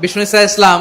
বিষ্ণু ইসা ইসলাম,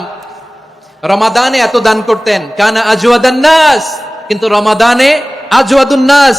রমাদানে এত দান করতেন, কানা আজওয়াদান নাস, কিন্তু রমাদানে আজওয়াদুন নাস,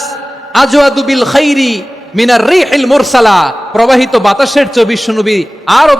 আজওয়াদু বিল খাইরি মিনার রিহিল মুরসালা, প্রবাহিত বাতাসের আরও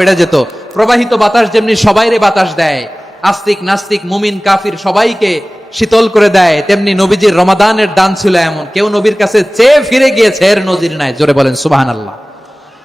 বেড়ে যেত। প্রবাহিত বাতাস যেমনি সবাইরে বাতাস দেয়, আস্তিক, নাস্তিক, মুমিন, কাফির সবাইকে শীতল করে দেয়, তেমনি নবীজির রমাদানের দান ছিল এমন। কেউ নবীর কাছে চেয়ে ফিরে গিয়েছে, এর নজির নাই, জোরে বলেন সুবহানাল্লাহ।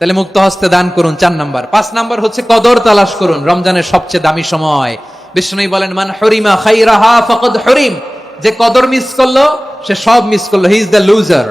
তাহলে মুক্ত হস্তে দান করুন চার নাম্বার পাঁচ নাম্বার হচ্ছে কদর তালাশ করুন রমজানের সবচেয়ে দামি সময় বিষ্ণু বলেন মান হরিমা খাইরাহা ফাকাদ হরিম যে কদর মিস করলো সে সব মিস করলো হি ইজ দ্য লুজার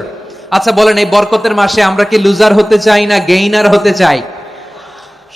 আচ্ছা বলেন এই বরকতের মাসে আমরা কি লুজার হতে চাই না গেইনার হতে চাই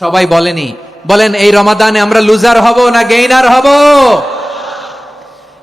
সবাই বলেনি বলেন এই রমাদানে আমরা লুজার হব না গেইনার হব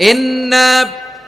ইন্না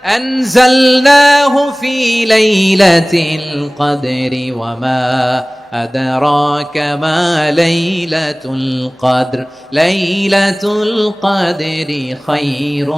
أنزلناه في ليلة القدر وما أدراك ما ليلة القدر ليلة القدر خير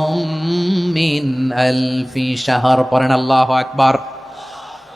من ألف شهر قرن الله أكبر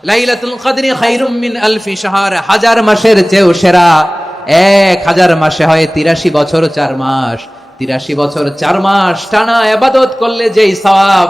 লাইলাতুল কদরি খাইরুম মিন আলফি শাহর হাজার মাসের চেয়েও সেরা এক হাজার মাসে হয় তিরাশি বছর চার মাস তিরাশি বছর চার মাস টানা আবাদত করলে যেই সওয়াব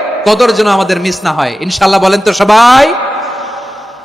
কদর যেন আমাদের মিস না হয়। ইনশাল্লাহ বলেন তো সবাই?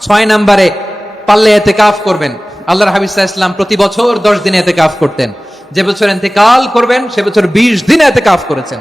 ছয় নম্বরে, পারলে এতে কাফ করবেন। আল্লাহর হাবিজ ইসলাম প্রতি বছর দশ দিনে এতে কাফ করতেন। যে বছর এতেকাল করবেন, সে বছর বিশ দিনে এতে কাফ করেছেন।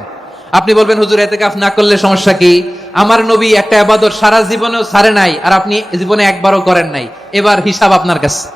আপনি বলবেন, হুজুর এতে কাফ না করলে সমস্যা কি? আমার নবী একটা আবাদত সারা জীবনেও সারে নাই, আর আপনি জীবনে একবারও করেন নাই। এবার হিসাব আপনার কাছে।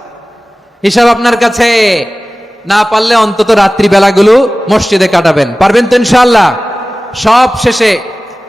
হিসাব আপনার কাছে। না পারলে অন্তত রাত্রি বেলাগুলো মসজিদে কাটাবেন। পারবেন তো ইনশাআল্লাহ? সব শেষে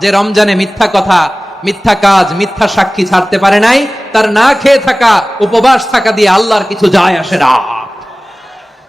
যে রমজানে মিথ্যা কথা, মিথ্যা কাজ, মিথ্যা সাক্ষী ছাড়তে পারে নাই, তার না খেয়ে থাকা, উপবাস থাকা দিয়ে আল্লাহর কিছু যায় আসে না।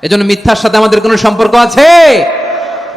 এজন্য মিথ্যার সাথে আমাদের কোনো সম্পর্ক আছে?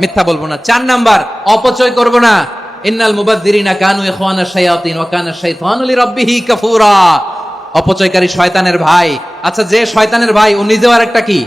মিথ্যা বলব না। চার নাম্বার, অপচয় করব না। ইন্নাল মুবাদ্দিরিনা কানু ইখওয়ানা শায়াতিন ওয়া কানা শাইতানু লিরাব্বিহি কাফুরা। অপচয়কারী শয়তানের ভাই। আচ্ছা যে শয়তানের ভাই, ও নিজেও আরেকটা কি?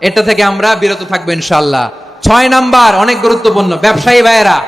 এটা থেকে আমরা বিরত থাকব ইনশাআল্লাহ। ছয় নাম্বার, অনেক গুরুত্বপূর্ণ, ব্যবসায়ী ভাইয়েরা,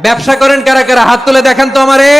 ব্যবসা করেন কারা কারা? হাত তুলে দেখেন তো আমারে।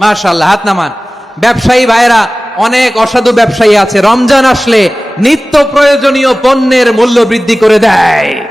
মাশাআল্লাহ, হাত নামান। ব্যবসায়ী ভাইয়েরা, অনেক অসাধু ব্যবসায়ী আছে। রমজান আসলে নিত্য প্রয়োজনীয় পণ্যের মূল্য বৃদ্ধি করে দেয়।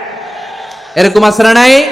এরকম না নাই?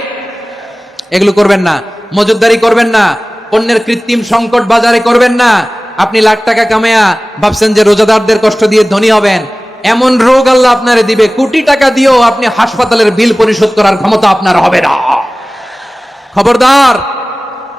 এগুলো করবেন না। মজুদদারি করবেন না। পণ্যের কৃত্রিম সংকট বাজারে করবেন না। আপনি লাখ টাকা কামায়া ভাবছেন যে রোজাদারদের কষ্ট দিয়ে ধনী হবেন। এমন রোগ আল্লাহ আপনারে দিবে, কোটি টাকা দিয়েও আপনি হাসপাতালের বিল পরিশোধ করার ক্ষমতা আপনার হবে না। খবরদার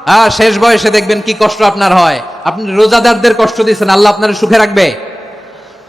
হ্যাঁ শেষ বয়সে দেখবেন কি কষ্ট আপনার হয়। আপনি রোজাদারদের কষ্ট দিয়েছেন, আল্লাহ আপনার সুখে রাখবে।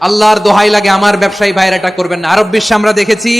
আল্লাহর দোহাই লাগে, আমার ব্যবসায়ী ভাইরা এটা করবেন না। আরব বিশ্বে আমরা দেখেছি,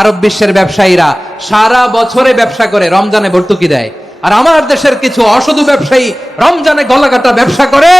আরব বিশ্বের ব্যবসায়ীরা সারা বছরে ব্যবসা করে, রমজানে ভর্তুকি দেয়। আর আমার দেশের কিছু অসাধু ব্যবসায়ী রমজানে গলাকাটা ব্যবসা করে,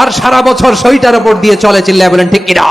আর সারা বছর সইটার উপর দিয়ে চলে চিল্লায় বলেন, ঠিক কিনা?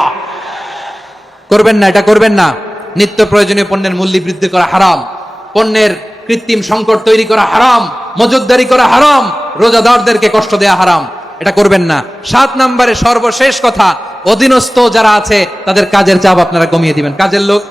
করবেন না, এটা করবেন না। নিত্য প্রয়োজনীয় পণ্যের মূল্য বৃদ্ধি করা হারাম। পণ্যের কৃত্রিম সংকট তৈরি করা হারাম। মজুদদারি করা হারাম। রোজাদারদেরকে কষ্ট দেয়া হারাম। এটা করবেন না। সাত নম্বরে সর্বশেষ কথা, অধীনস্থ যারা আছে, তাদের কাজের চাপ আপনারা কমিয়ে দিবেন। কাজের লোক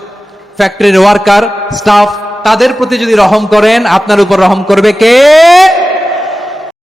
ফ্যাক্টরির ওয়ার্কার স্টাফ তাদের প্রতি যদি রহম করেন, আপনার উপর রহম করবে কে?